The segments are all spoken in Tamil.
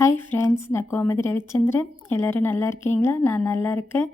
ஹாய் ஃப்ரெண்ட்ஸ் நான் கோமதி ரவிச்சந்திரன். எல்லோரும் நல்லா இருக்கீங்களா? நான் நல்லா இருக்கேன்.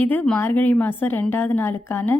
இது மார்கழி மாதம் ரெண்டாவது நாளுக்கான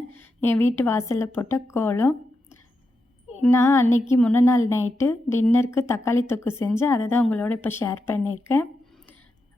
என் வீட்டு வாசலில் போட்ட கோலம். நான் அன்னைக்கு முன்ன நாள் நைட்டு டின்னருக்கு தக்காளி தொக்கு செஞ்சேன். அதை தான் உங்களோட இப்போ ஷேர் பண்ணியிருக்கேன்.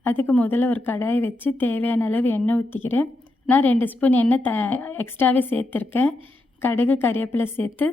அதுக்கு முதல்ல ஒரு கடாயை வச்சு தேவையான அளவு எண்ணெய் ஊற்றிக்கிறேன் நான் ரெண்டு ஸ்பூன் எண்ணெய் த எக்ஸ்ட்ராவே சேர்த்துருக்கேன். கடுகு கறிவேப்பிலை சேர்த்து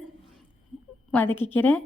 வதக்கிக்கிறேன்.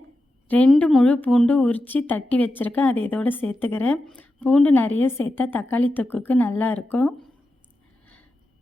ரெண்டு முழு பூண்டு உரித்து தட்டி வச்சுருக்கேன். அதை இதோடு சேர்த்துக்கிறேன். பூண்டு நிறைய சேர்த்தா தக்காளி தொக்குக்கு நல்லா இருக்கும்.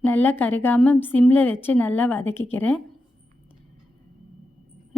நல்லா கருகாமல் சிம்மில் வச்சு நல்லா வதக்கிக்கிறேன்.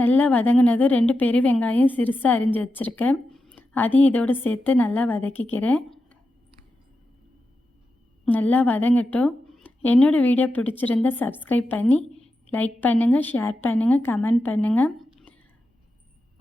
நல்லா வதங்கினதும் ரெண்டு பெரிய வெங்காயம் சிறுசாக அரிஞ்சு வச்சுருக்கேன். அதையும் இதோடு சேர்த்து நல்லா வதக்கிக்கிறேன். நல்லா வதங்கட்டும். என்னோடய வீடியோ பிடிச்சிருந்தா சப்ஸ்கிரைப் பண்ணி லைக் பண்ணுங்கள் ஷேர் பண்ணுங்கள் கமெண்ட் பண்ணுங்கள்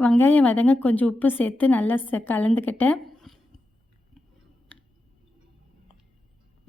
வெங்காயம் வதங்க கொஞ்சம் உப்பு சேர்த்து நல்லா கலந்துக்கிட்டேன்.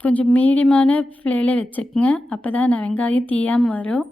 கொஞ்சம் மீடியமான ஃப்ளேவில் வச்சுக்கோங்க. அப்போ தான் நான் வெங்காயம் தீயாமல் வரும்.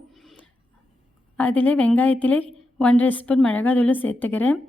அதில் வெங்காயத்திலே ஒன்றரை ஸ்பூன் மிளகாத்தூளும் சேர்த்துக்கிறேன்.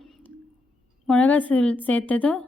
மிளகாத்தூள் சேர்த்ததும்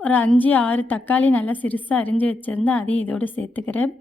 ஒரு அஞ்சு ஆறு தக்காளி நல்லா சிறுசாக அரிஞ்சு வச்சுருந்தேன் அதையும் இதோடு சேர்த்துக்கிறேன்.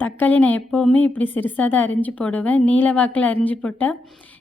தக்காளி நான் எப்போவுமே இப்படி சிறுசாக தான் அரிஞ்சு போடுவேன். நீல வாக்கில் அரிஞ்சு போட்டால்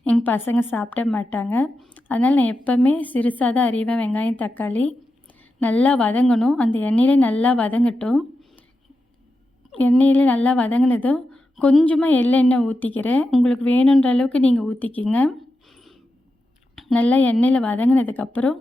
எங்கள் பசங்க சாப்பிட மாட்டாங்க. அதனால் நான் எப்போவுமே சிறுசாக தான் அறிவேன் வெங்காயம் தக்காளி. நல்லா வதங்கணும். அந்த எண்ணெயிலே நல்லா வதங்கட்டும். எண்ணெயில் நல்லா வதங்கினதும் கொஞ்சமாக எள்ளெண்ணெய் ஊற்றிக்கிறேன் உங்களுக்கு வேணுன்ற அளவுக்கு நீங்கள் ஊற்றிக்கிங்க நல்லா எண்ணெயில் வதங்கினதுக்கப்புறம்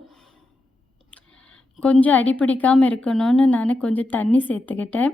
கொஞ்சம் அடிப்பிடிக்காமல் இருக்கணும்னு நான் கொஞ்சம் தண்ணி சேர்த்துக்கிட்டேன்.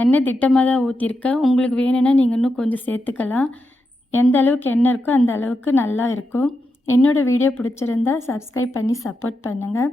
எண்ணெய் திட்டமாக தான் ஊற்றிருக்க உங்களுக்கு வேணும்னா நீங்கள் இன்னும் கொஞ்சம் சேர்த்துக்கலாம். எந்த அளவுக்கு எண்ணெய் இருக்கோ அந்த அளவுக்கு நல்லா இருக்கும். என்னோடய வீடியோ பிடிச்சிருந்தா சப்ஸ்கிரைப் பண்ணி சப்போர்ட் பண்ணுங்கள்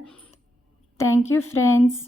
தேங்க்யூ ஃப்ரெண்ட்ஸ்